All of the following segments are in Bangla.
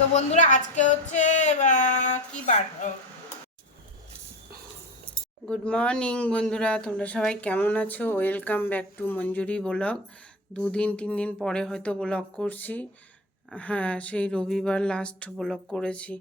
তো বন্ধুরা, আজকে হচ্ছে কি বার? গুড মর্নিং বন্ধুরা, তোমরা সবাই কেমন আছো? Welcome back to Manjuri blog. দুদিন তিন দিন পরে হয়তো ব্লগ করছি। হ্যাঁ সেই রবিবার লাস্ট ব্লগ করেছি।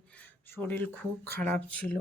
শরীর খুব খারাপ ছিল।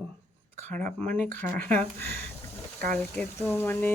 খারাপ মানে খারাপ। কালকে তো মানে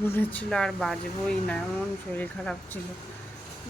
মনে হচ্ছিল আর বাজবই না, এমন শরীর খারাপ ছিল।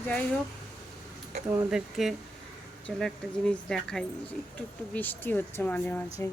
যাই হোক, তোমাদেরকে চলো একটা জিনিস দেখাই। একটু একটু বৃষ্টি হচ্ছে মাঝে মাঝে।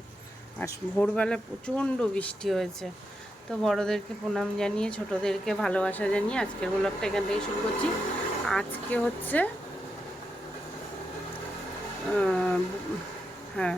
আর ভোরবেলা প্রচণ্ড বৃষ্টি হয়েছে। তো বড়োদেরকে প্রণাম জানিয়ে, ছোটোদেরকে ভালোবাসা জানিয়ে আজকের ব্লগটা এখান থেকে শুরু করছি। আজকে হচ্ছে হ্যাঁ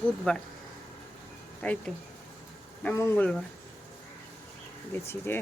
বুধবার। তাই তো? না, মঙ্গলবার। গেছি রে,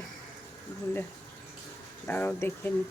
ভুলে। দাঁড়াও, দেখে নি।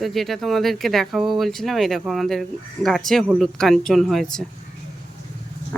তো যেটা তোমাদেরকে দেখাবো বলছিলাম, এই দেখো আমাদের গাছে হলুদ কাঞ্চন হয়েছে।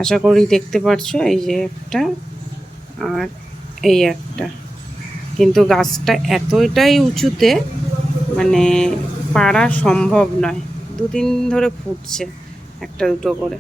আশা করি দেখতে পারছ, এই যে একটা আর এই একটা। কিন্তু গাছটা এতটাই উঁচুতে মানে পারা সম্ভব নয়। দুদিন ধরে ফুটছে একটা দুটো করে।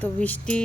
তো বৃষ্টি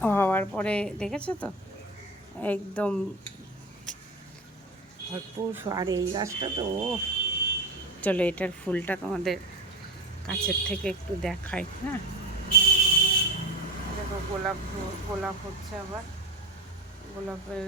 হওয়ার পরে দেখেছ তো? একদম ভরপুর আর এই গাছটা তো ও চলো, এটার ফুলটা তোমাদের কাছের থেকে একটু দেখাই হ্যাঁ? দেখো, গোলাপ গোলাপ হচ্ছে আবার। গোলাপের,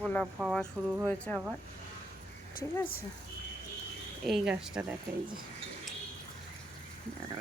গোলাপ হওয়া শুরু হয়েছে আবার। ঠিক আছে? এই গাছটা দেখাই যে।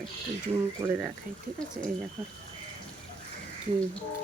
একটু জুম করে দেখাই, ঠিক আছে? এই দেখো।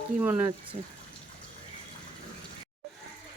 কি মনে হচ্ছে?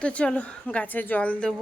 তো চলো, গাছে জল দেব।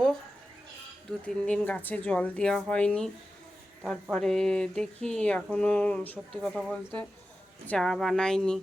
দু, তিন দিন গাছে জল দেওয়া হয়নি। তারপরে দেখি এখনও সত্যি কথা বলতে চা বানাইনি।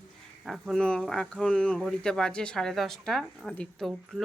এখনও এখন ঘড়িতে বাজে সাড়ে দশটা, আদিত্য উঠল।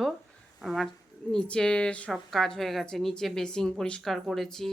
আমার নিচে সব কাজ হয়ে গেছে। নিচে বেসিং পরিষ্কার করেছি,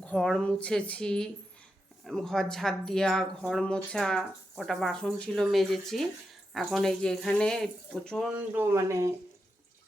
ঘর মুছেছি। ঘর ঝাড় দেওয়া ঘর মোছা, কটা বাসন ছিল মেজেছি। এখন এই যে এখানে প্রচণ্ড মানে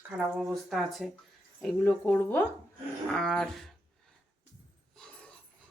খারাপ অবস্থা আছে, এগুলো করব। আর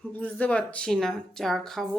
বুঝতে পারছি না, চা খাব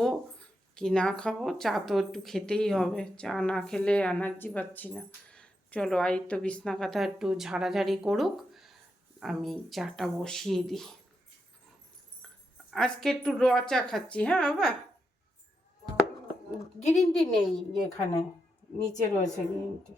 কি না খাব? চা তো একটু খেতেই হবে, চা না খেলে এনার্জি পাচ্ছি না। চলো আই তো বিছনা কাঁথা একটু ঝাড়াঝাড়ি করুক, আমি চাটা বসিয়ে দিই। আজকে একটু র চা খাচ্ছি হ্যাঁ বাবা? গ্রিন টি নেই এখানে, নিচে রয়েছে গ্রিন টি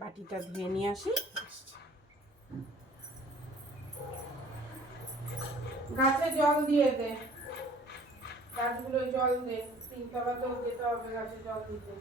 বাটিটা ধুয়ে নিয়ে আসি। গাছে জল দিয়ে দে। গাছগুলো জল দে। তিনতলাতেও যেতে হবে গাছে জল দিতে।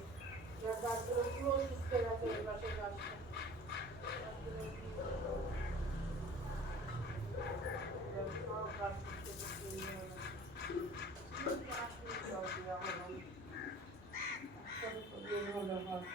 গাছগুলো পুরো শুকিয়ে গেছে এপাশে গাছটা গাছগুলো কি করব? এবার সব গাছ শুকিয়ে শুকিয়ে নিয়ে গেছে। গাছগুলো জল দেওয়া হলো না। একটা দুটো বের হলো হয়।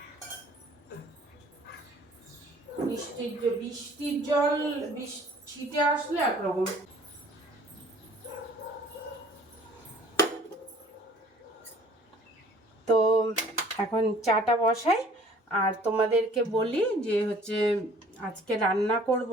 বৃষ্টির বৃষ্টির জল ছিটে আসলে একরকম। তো এখন চাটা বসাই, আর তোমাদেরকে বলি যে হচ্ছে আজকে রান্না করব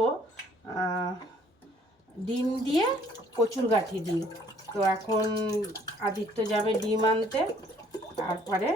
ডিম দিয়ে কচুর গাঠি দিয়ে। তো এখন আদিত্য যাবে ডিম আনতে, তারপরে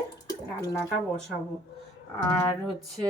রান্নাটা বসাবো। আর হচ্ছে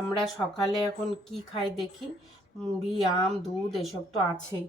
আমরা সকালে এখন কি খাই দেখি? মুড়ি, আম, দুধ, এসব তো আছেই।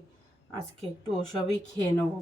আজকে একটু ওসবই খেয়ে নেব।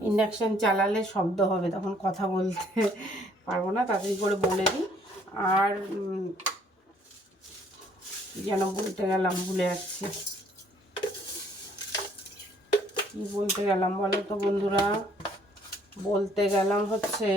ইন্ডাকশান চালালে শব্দ হবে, তখন কথা বলতে পারব না, তাড়াতাড়ি করে বলে দিই। আর যেন বলতে গেলাম, ভুলে যাচ্ছি। কি বলতে গেলাম বলো তো বন্ধুরা? বলতে গেলাম হচ্ছে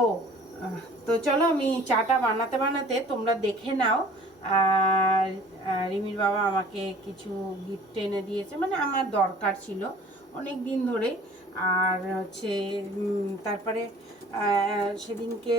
ও তো চলো আমি চাটা বানাতে বানাতে তোমরা দেখে নাও। আর রিমির বাবা আমাকে কিছু গিফট এনে দিয়েছে মানে আমার দরকার ছিল অনেক দিন ধরে। আর হচ্ছে তারপরে সেদিনকে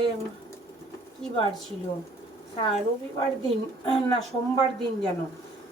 কী বার ছিল? হ্যাঁ রবিবার দিন, না, সোমবার দিন যেন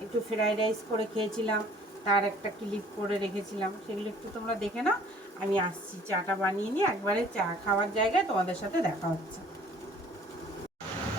একটু ফ্রাইড রাইস করে খেয়েছিলাম, তার একটা ক্লিপ করে রেখেছিলাম, সেগুলো একটু তোমরা দেখে নাও। আমি আসছি চাটা বানিয়ে নিয়ে একবারে চা খাওয়ার জায়গায় তোমাদের সাথে দেখা হচ্ছে।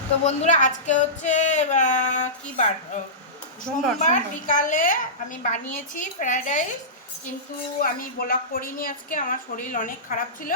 তো বন্ধুরা আজকে হচ্ছে কি বার? সোমবার বিকালে আমি বানিয়েছি ফ্রাইড রাইস কিন্তু আমি ব্লগ করিনি আজকে আমার শরীর অনেক খারাপ ছিল।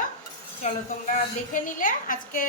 চলো তোমরা দেখে নিলে আজকে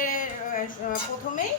প্রথমেই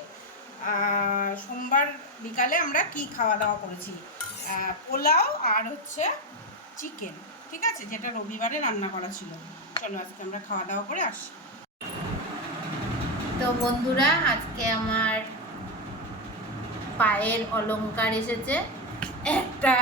সোমবার বিকালে আমরা কি খাওয়া দাওয়া করেছি? পোলাও আর হচ্ছে চিকেন। ঠিক আছে? যেটা রবিবারে রান্না করা ছিল। চলো আজকে আমরা খাওয়া দাওয়া করে আসি। তো বন্ধুরা, আজকে আমার পায়ের অলংকার এসেছে। একটা,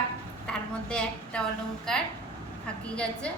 তার মধ্যে একটা অলংকার ফাঁকি গেছে।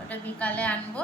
ওটা বিকালে আনব।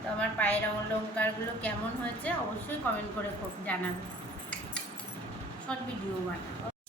তো আমার পায়ের অলংকারগুলো কেমন হয়েছে অবশ্যই কমেন্ট করে জানাবে। শর্ট ভিডিও বানাবো।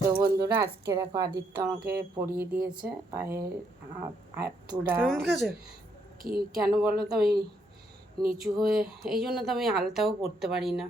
তো বন্ধুরা আজকে দেখো আদিত্য আমাকে পরিয়ে দিয়েছে পায়ের এতটা কি কেন বলো তো আমি নিচু হয়ে এই জন্য তো আমি আলতাও পরতে পারি না।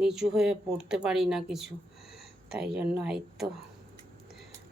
নিচু হয়ে পড়তে পারি না কিছু তাই জন্য আদিত্য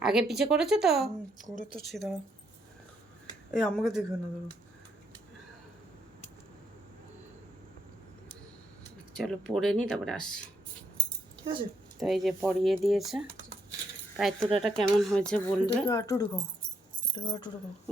আগে পিছে করেছ তো? করে তো ছি দাঁড়া এই আমাকে দেখবে না দাঁড়া চলো পড়ে নি তারপরে আসি ঠিক আছে? তো এই যে পরিয়ে দিয়েছে। পায়ের তোড়াটা কেমন হয়েছে বলবে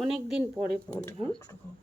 অনেক দিন পরে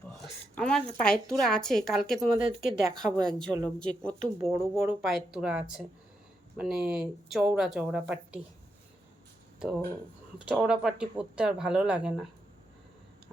বাস। আমার পায়ের তুরা আছে কালকে তোমাদেরকে দেখাবো এক ঝলক যে কত বড় বড় পায়ের তুরা আছে। মানে চওড়া চওড়া পাট্টি। তো চওড়া পাট্টি পরতে আর ভালো লাগে না।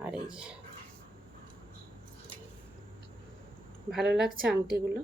আর এই যে ভালো লাগছে আংটিগুলো?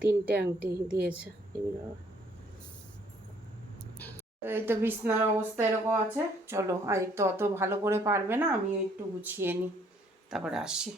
তিনটে আংটি দিয়েছে। এগুলো এই তো বিছনার অবস্থা এরকম আছে। চলো আর তো অত ভালো করে পারবে না আমি একটু গুছিয়ে নিই। তারপরে আসি।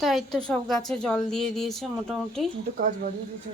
তাই তো সব গাছে জল দিয়ে দিয়েছে মোটামুটি। একটু কাজ বাড়িয়ে দিয়েছে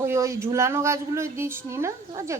ওই ওই ঝুলানো গাছগুলো দিস নি? না আচ্ছা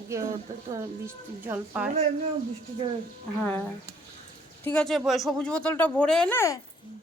তো তো বৃষ্টির জল পায়। হ্যাঁ। ঠিক আছে সবুজ বোতলটা ভরে এনে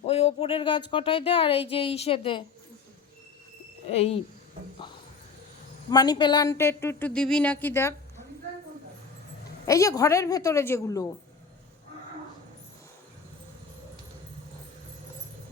ওই ওপরের গাছ কটায় দে আর এই যে ইসে দে। এই মানি প্ল্যান্টে একটু একটু দিবি নাকি দেখ। এই যে ঘরের ভেতরে যেগুলো।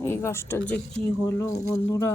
এই গাছটার যে কি হলো বন্ধুরা।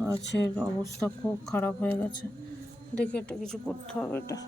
গাছের অবস্থা খুব খারাপ হয়ে গেছে। দেখে এটা কিছু করতে হবে এটা।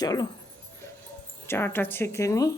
চলো, চাটা ছেঁকে নিই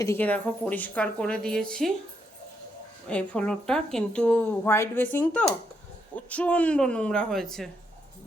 এদিকে দেখো পরিষ্কার করে দিয়েছি। এই ফ্লোরটা, কিন্তু হোয়াইট বেসিং তো? প্রচণ্ড নোংরা হয়েছে।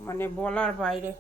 মানে বলার বাইরে।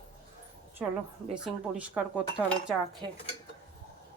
চলো বেসিং পরিষ্কার করতে হবে, চা খেয়ে।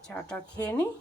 চাটা খেয়ে নিই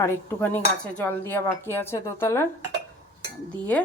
আর একটুখানি গাছে জল দেওয়া বাকি আছে দোতলার। দিয়ে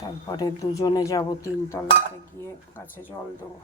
তারপরে দুজনে যাব তিনতলাতে গিয়ে গাছে জল দেবো।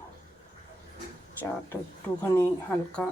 চা তো একটুখানি হালকা।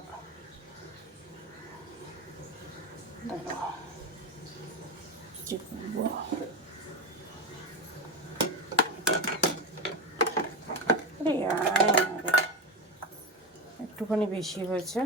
দাঁড়াও। রে। একটুখানি বেশি হয়েছে।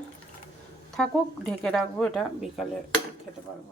থাকুক, ঢেকে রাখব এটা, বিকালে খেতে পারব।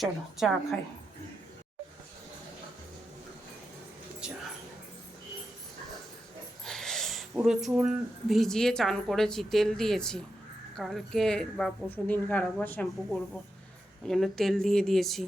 চলো, চা খাই। পুরো চুল ভিজিয়ে চান করেছি, তেল দিয়েছি। কালকে বা পরশু দিন আবার শ্যাম্পু করব। ওই জন্য তেল দিয়ে দিয়েছি।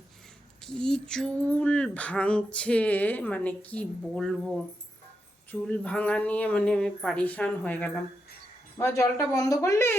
কি চুল ভাঙছে মানে কি বলব? চুল ভাঙা নিয়ে মানে আমি পারিশান হয়ে গেলাম। বা জলটা বন্ধ করলি?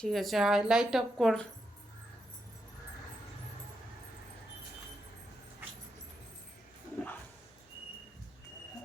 ঠিক আছে আয় লাইট অফ কর।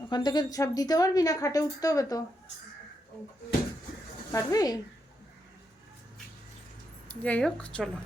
ওখান থেকে সব দিতে পারবি না? খাটে উঠতে হবে তো। পারবি? যাই হোক, চলো।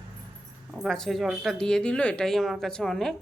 গাছে জলটা দিয়ে দিল এটাই আমার কাছে অনেক।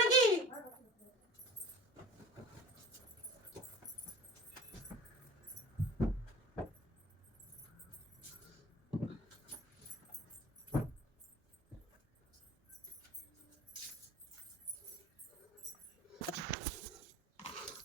নাকি?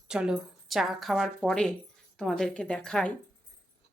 চলো, চা খাওয়ার পরে তোমাদেরকে দেখাই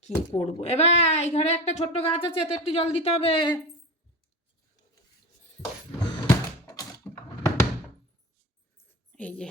কি করব। এবার এই ঘরে একটা ছোট্ট গাছ আছে, এতে একটু জল দিতে হবে। এই যে।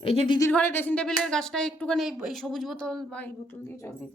এই যে দিদির ঘরে ড্রেসিং টেবিলের গাছটা একটুখানি এই- সবুজ বোতল বা এই বোতল দিয়ে জল দিই।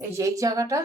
এই যে এই জায়গাটা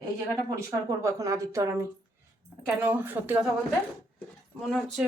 এই জায়গাটা পরিষ্কার করব এখন আদিত্য আর আমি। কেন? সত্যি কথা বলতে মনে হচ্ছে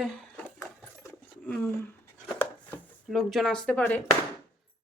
লোকজন আসতে পারে,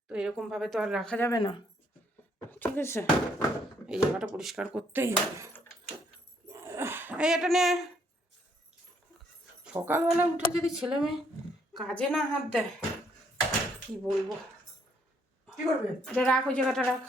তো এরকমভাবে তো আর রাখা যাবে না। ঠিক আছে? এই জায়গাটা পরিষ্কার করতেই হবে। এই এটা নে সকালবেলা উঠে যদি ছেলে মেয়ে কাজে না হাত দেয় কি বলব? কি করবে? এটা রাখ ওই জায়গাটা রাখ।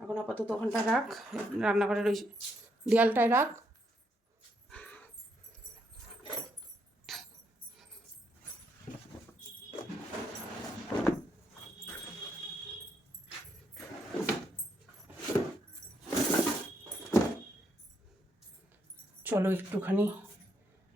এখন আপাতত ওখানটা রাখ রান্নাঘরের ওই দেয়ালটায় রাখ। চলো একটুখানি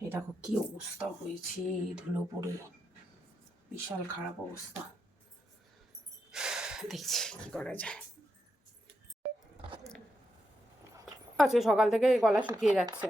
এই দেখো কি অবস্থা হয়েছে ধুলো পড়ে। বিশাল খারাপ অবস্থা। দেখছি কি করা যায়। আজকে সকাল থেকে গলা শুকিয়ে যাচ্ছে।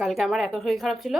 কালকে আমার এত শরীর খারাপ ছিল।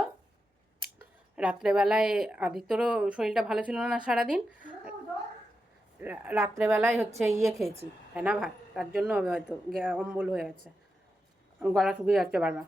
রাত্রেবেলায় আদিত্যরও শরীরটা ভালো ছিল না সারাদিন। রাত্রেবেলায় হচ্ছে ইয়ে খেয়েছি ফেনা ভাত তার জন্য হবে হয়তো অম্বল হয়ে আছে। গলা শুকিয়ে যাচ্ছে বারবার।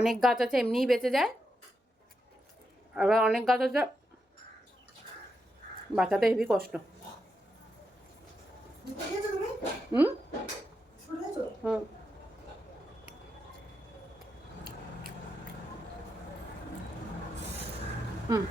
অনেক গাছ আছে, এমনিই বেঁচে যায়। আবার অনেক গাছ আছে, বাঁচাতে হেবি কষ্ট। হুম? হুম। হুম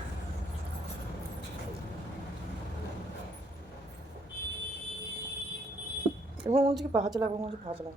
এবং বলছি কি পাখা চালাবো বলছি পাখা চালাবো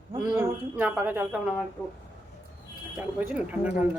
না? পাকা চালতাম না আমার একটু চালু হয়েছে না ঠান্ডা ঠান্ডা।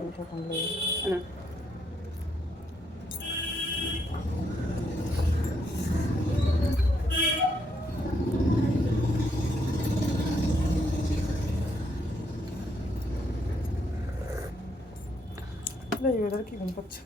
হ্যাঁ এই কি ঘুম পাচ্ছে?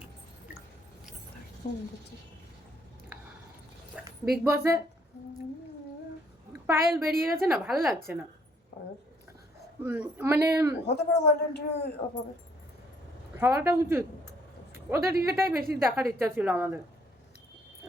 বিগ বসে পায়েল বেরিয়ে গেছে না ভালো লাগছে না। মানে হতে পারে হওয়াটা উচিত। ওদের ইয়েটাই বেশি দেখার ইচ্ছা ছিল আমাদের।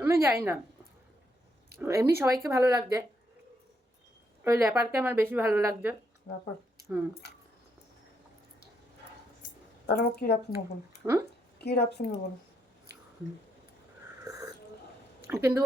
আমি যাই না। এমনি সবাইকে ভালো লাগছে। ওই র্যাপারকে আমার বেশি ভালো লাগছে। হুম। কি রাপ শুনব বলো? হুম? কি রাপ শুনবে বলো? কিন্তু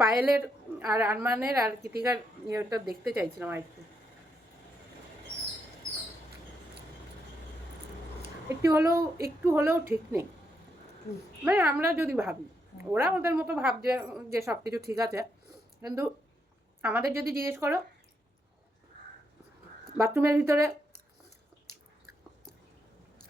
পায়েলের আর আরমানের আর কৃতিকার ইয়েটা দেখতে চাইছিলাম আর একটু একটু হলেও একটু হলেও ঠিক নেই। মানে আমরা যদি ভাবি ওরা ওদের মতো ভাবছে যে সব কিছু ঠিক আছে কিন্তু আমাদের যদি জিজ্ঞেস করো বাথরুমের ভিতরে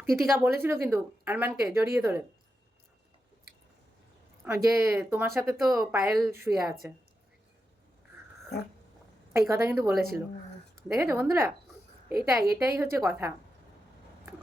কৃতিকা বলেছিল কিন্তু আরমানকে জড়িয়ে ধরে। যে তোমার সাথে তো পায়েল শুয়ে আছে। এই কথা কিন্তু বলেছিল। দেখেছ বন্ধুরা? এটাই এটাই হচ্ছে কথা।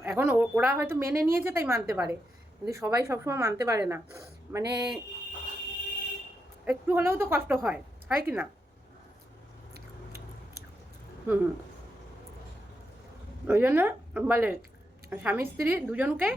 এখন ওরা হয়তো মেনে নিয়েছে তাই মানতে পারে। কিন্তু সবাই সবসময় মানতে পারে না। মানে একটু হলেও তো কষ্ট হয় হয় কি না? হুম। ওই জন্য বলে স্বামী স্ত্রী দুজনকে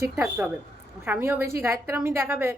ঠিক থাকতে হবে। স্বামীও বেশি গায়ত্রামি দেখাবে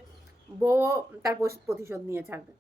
বউ তার প্রতিশোধ নিয়ে ছাড়বে।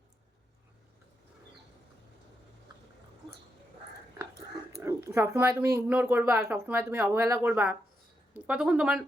সবসময় তুমি ইগনোর করবা, সবসময় তুমি অবহেলা করবা। কতক্ষণ তোমার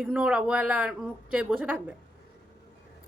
ইগনোর অবহেলার মুখ চেয়ে বসে থাকবে?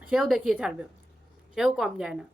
সেও দেখিয়ে ছাড়বে, সেও কম যায় না।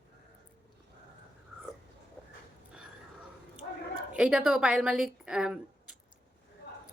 এইটা তো পায়েল মালিক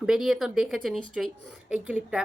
বেরিয়ে তো দেখেছে নিশ্চয়ই এই ক্লিপটা,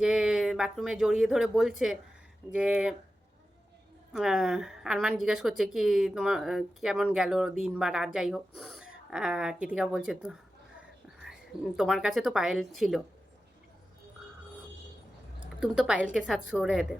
যে বাথরুমে জড়িয়ে ধরে বলছে যে আরমান জিজ্ঞেস করছে কি তোমার, কেমন গেল দিন বা রাত যাই হোক। কৃতিকা বলছে তো, তোমার কাছে তো পায়েল ছিল। তুমি তো পায়েলকে সাথ সরে হেতে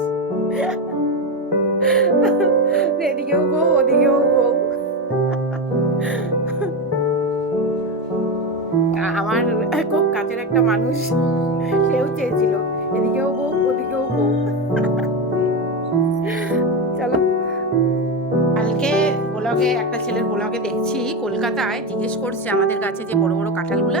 ব্লগে, একটা ছেলের ব্লগে দেখছি, কলকাতায় জিজ্ঞেস করছে আমাদের কাছে যে বড় বড় কাঁঠালগুলো।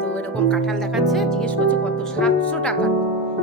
তো এরকম কাঁঠাল দেখাচ্ছে, জিজ্ঞেস করছে কত? সাতশো টাকা।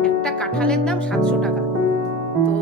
একটা কাঁঠালের দাম সাতশো টাকা। তো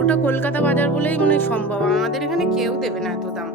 ওটা কলকাতা বাজার বলেই মনে হয় সম্ভব। আমাদের এখানে কেউ দেবে না এত দাম।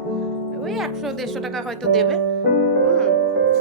ওই একশো, দেড়শো টাকা হয়তো দেবে।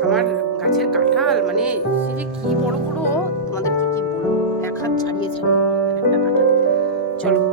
আমার গাছের কাঁঠাল মানে সে যে কি বড় বড় তোমাদেরকে কি বলব এক হাত ছাড়িয়ে ছাড়িয়ে একটা কাঁঠাল। চলো।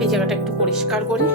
এই জায়গাটা একটু পরিষ্কার করি।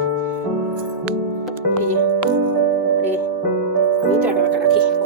এই যে আমি টাকা টাকা রাখি চলো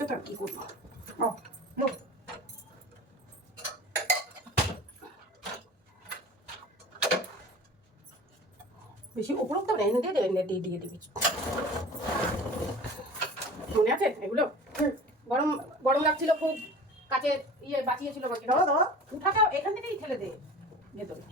বলেছি সর খারাপ হয়ে গেছে তো আর কি করব নাও, নাও। বেশি উপরে উঠতে হবে না, এনে দিয়ে দে, দিয়ে দিয়ে দিবি মনে আছে এগুলো গরম গরম লাগছিল খুব কাছে ইয়ে বাঁচিয়েছিল বাকি দাও, দাও। উঠাটা এখান থেকেই ঠেলে দে ভেতরে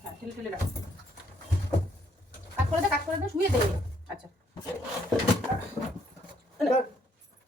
হ্যাঁ ঠেলে ঠেলে রাখ কাজ করে দে কাজ করে দে শুয়ে দে আচ্ছা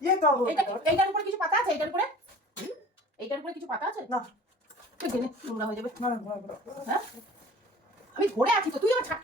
ইয়ে দাও। এইটা এইটার উপরে কিছু পাতা আছে এইটার উপরে এইটার উপরে কিছু পাতা আছে না। নোংরা হয়ে যাবে। হ্যাঁ আমি ধরে আছি তো তুই আমার ছাড়।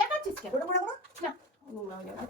দেখাচ্ছিস কেন? না নোংরা হয়ে যাবে।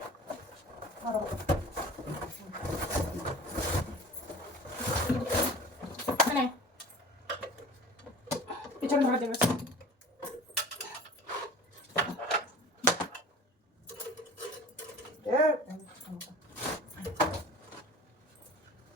মানে পিছনে ধরা যাবে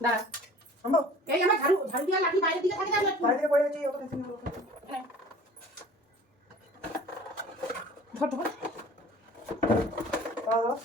দাঁড়া। থামো। এই আমার ঝাড়ু ঝাড়ু দিয়া লাঠি বাইরের দিকে থাকে না লাঠি বাইরে পড়ে গেছি, ওটা দেখছি না, ধর ধর। দাও, দাও।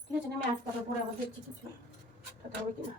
ঠিক আছে নেমে আসতে হবে পরে আবার দেখছি কিছু। খেতে হবে কিনা?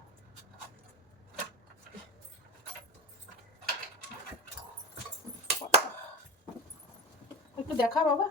একটু দেখা বাবা।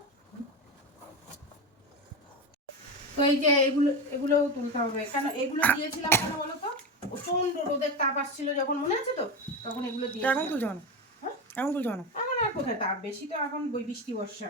তো এই যে এগুলো এগুলো তুলতে হবে। কেন এগুলো দিয়েছিলাম কেন বলো তো? প্রচণ্ড রোদের তাপ আসছিল যখন মনে আছে তো? তখন এগুলো তা এখন তুলছো কেন? হ্যাঁ? এখন তুলছো কেন? এখন আর কোথায় তাপ? বেশি তো এখন বৃষ্টি বর্ষা।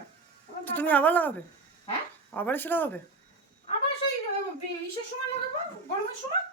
তুমি আবার লাগাবে? হ্যাঁ? আবার এসে লাগাবে? আবার সেই ইসের সময় লাগাবো? গরমের সময়?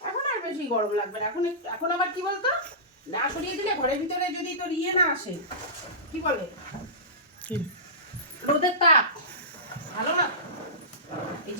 এখন আর বেশি গরম লাগবে না। এখন এখন আবার কি বলতো? না সরিয়ে দিলে ঘরের ভিতরে যদি তোর ইয়ে না আসে কি বলে? রোদের তাপ। ভালো না? এই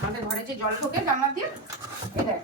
আমাদের ঘরে যে জল ঢোকে জানলা দিয়ে, এই দেখ।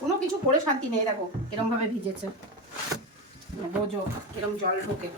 কোনো কিছু করে শান্তি নেই, দেখো কিরম ভাবে ভিজেছে। বোঝো, কিরম জল ঢোকে।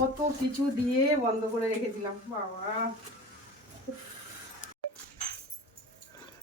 কত কিছু দিয়ে বন্ধ করে রেখেছিলাম, বাবা।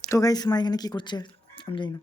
তো গাইস মা এখানে কি করছে? আমি জানি না।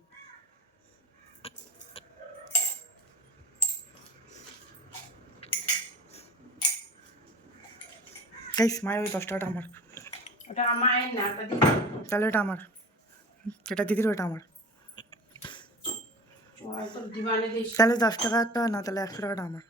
এই মায়ের ওই দশ টাকাটা আমার। ওটা আমার না ওটা দিদি তাহলে এটা আমার। এটা দিদির ওটা আমার। তাহলে দশ টাকাটা না তাহলে একশো টাকাটা আমার।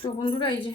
তো বন্ধুরা এই যে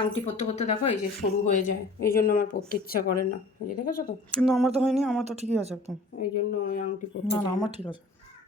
আংটি পরতে পরতে দেখো এই যে শুরু হয়ে যায়। এই জন্য আমার পরতে ইচ্ছা করে না। এই যে দেখেছ তো? কিন্তু আমার তো হয়নি আমার তো ঠিকই আছে একদম। এই জন্য আমি আংটি পরতে না আমার ঠিক আছে।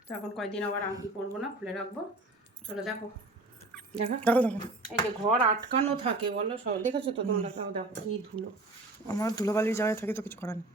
তো এখন কয়দিন আবার আংটি পরবো না খুলে রাখব। চলো দেখো। দেখো। দেখো দেখো। এই যে ঘর আটকানো থাকে বলো সব। দেখেছ তো তোমরা? তাও দেখো কি ধুলো। আমার ধুলোবালির জায়গায় থাকি তো কিছু করার নেই।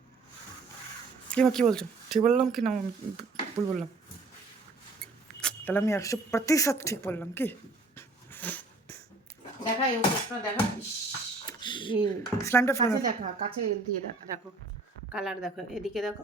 কি মা, কি বলছো? ঠিক বললাম কি না? ভুল বললাম। তাহলে আমি একশো প্রতিশত ঠিক বললাম কি? দেখা এই উপরটা দেখা। স্লাইমটা ফেলে। দেখা কাছে দিয়ে দেখা দেখো। কালার দেখো এদিকে দেখো।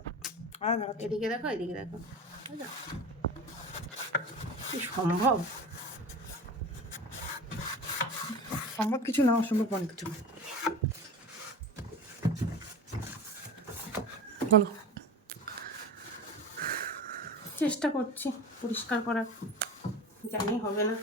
হ্যাঁ এদিকে দেখো এদিকে দেখো। কি সম্ভব? সম্ভব কিছু না অসম্ভব অনেক কিছু। বলো। চেষ্টা করছি পরিষ্কার করার। জানি হবে না।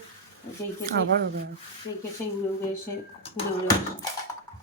আবার হবে সেই উড়ে উড়ে এসে উড়ে উড়ে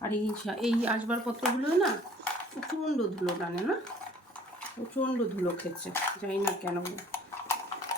আর এই এই আসবাবপত্রগুলো না প্রচণ্ড ধুলো টানে না? প্রচণ্ড ধুলো খেচ্ছে জানি না কেন।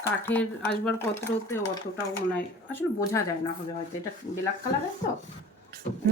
কাঠের আসবাবপত্রতে অতটাও মনে আসলে বোঝা যায় না হবে হয়তো। এটা ব্ল্যাক কালারের তো?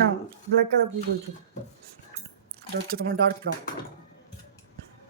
না ব্ল্যাক কালার ভুল বলছো। এটা হচ্ছে তোমার ডার্ক ব্রাউন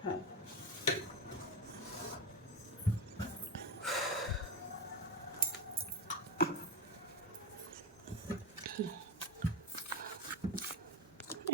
হ্যাঁ।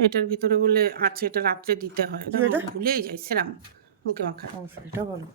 এটার ভিতরে বলে আছে এটা রাত্রে দিতে হয়? ভুলেই যাই সেরাম। মুখে মাখা। এটা বলো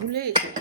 ভুলেই যাই।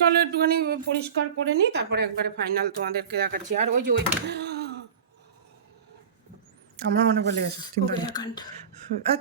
চলো একটুখানি পরিষ্কার করে নিই তারপরে একবারে ফাইনাল তোমাদেরকে দেখাচ্ছি। আর ওই যে ওই আমার অনেকবার লেগেছে চিন্তা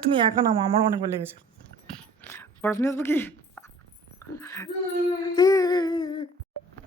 তুমি একা নামো আমার অনেকবার লেগেছে। বরফ নিয়ে আসব কি?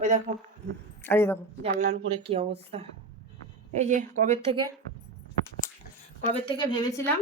ওই দেখো আর দেখো। জানলার উপরে কি অবস্থা। এই যে কবে থেকে? কবে থেকে ভেবেছিলাম?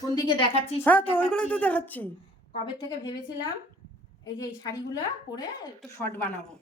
কোন দিকে দেখাচ্ছি হ্যাঁ তো ওইগুলোই তো দেখাচ্ছি। কবে থেকে ভেবেছিলাম এই যে এই শাড়িগুলো পরে একটু শর্ট বানাবো?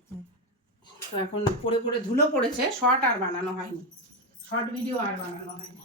তো এখন পরে পরে ধুলো পড়েছে শর্ট আর বানানো হয়নি। শর্ট ভিডিও আর বানানো হয়নি।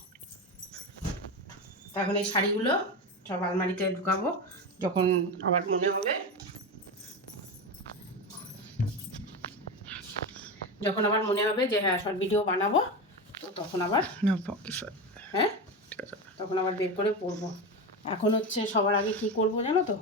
তো এখন এই শাড়িগুলো সব আলমারিতে ঢুকাবো যখন আবার মনে হবে। যখন আবার মনে হবে যে হ্যাঁ শর্ট ভিডিও বানাবো তো তখন আবার হ্যাঁ? তখন আবার বের করে পরবো। এখন হচ্ছে সবার আগে কি করব জানো তো?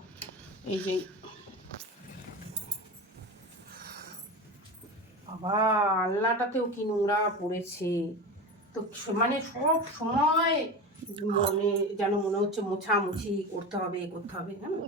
এই যে বাবা, আলনাটাতেও কি নোংরা পড়েছে। তো মানে সব সময় মনে, যেন মনে হচ্ছে মোছামুছি করতে হবে করতে হবে, জানো?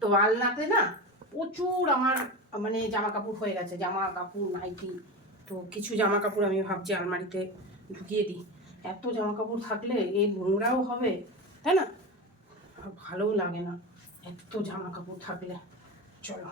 তো আলনাতে না প্রচুর আমার মানে জামা কাপড় হয়ে গেছে জামা কাপড় নাইটি, তো কিছু জামা কাপড় আমি ভাবছি আলমারিতে ঢুকিয়ে দিই। এত জামা কাপড় থাকলে এ নোংরাও হবে, তাই না? আর ভালোও লাগে না। এত জামা কাপড় থাকলে চলো।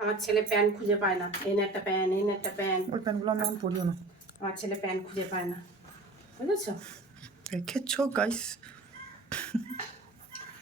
আমার ছেলে প্যান্ট খুঁজে পায় না। এনে একটা প্যান্ট এনে একটা প্যান্ট। ওই প্যান্টগুলো আমি এখন পরিও না। আমার ছেলে প্যান্ট খুঁজে পায় না। বুঝেছ? দেখেছ গাইস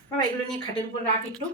বাবা এগুলো নিয়ে খাটের উপর রাখ একটু।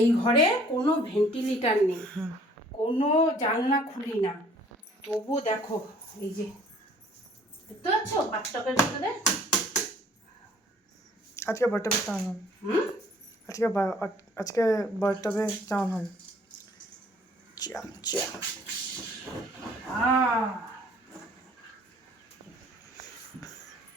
এই ঘরে কোনো ভেন্টিলেটার নেই। কোনো জানলা খুলি না। তবু দেখো এই যে দেখতে পাচ্ছ? বাথটবের ভিতরে? আজকে চান হবে। হুম? আজকে আজকে চান হবে। চ্যাম, চ্যাম। আহ।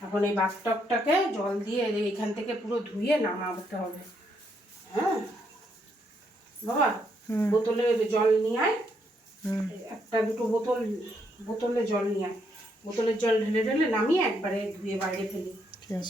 এখন এই বাথটবটাকে জল দিয়ে এখান থেকে পুরো ধুয়ে নামাতে হবে। হ্যাঁ? বাবা। বোতলে জল নিয়ে আয়। একটা দুটো বোতল বোতলে জল নিয়ে আয়। বোতলের জল ঢেলে ঢেলে নামিয়ে একবারে ধুয়ে বাইরে ফেলি।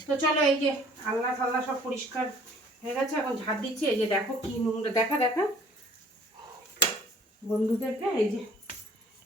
তো চলো এই যে আল্লাহ ফাল্লা সব পরিষ্কার হয়ে গেছে এখন ঝাড় দিচ্ছি। এই যে দেখো কি নোংরা দেখা দেখা। বন্ধুদেরকে এই যে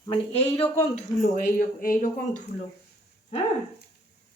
মানে এই রকম ধুলো এই এই রকম ধুলো হ্যাঁ?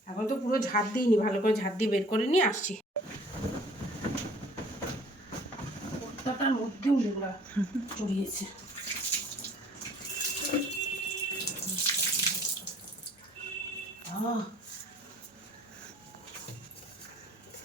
এখন তো পুরো ঝাড় দিইনি ভালো করে ঝাড় দিয়ে বের করে নিয়ে আসছি। কুর্তাটার মধ্যেও নোংরা জড়িয়েছে।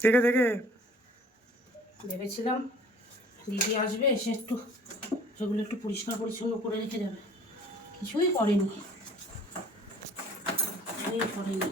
দেখে দেখে। ভেবেছিলাম দিদি আসবে এসে একটু সেগুলো একটু পরিষ্কার পরিচ্ছন্ন করে রেখে যাবে। কিছুই করেনি। কিছুই করেনি।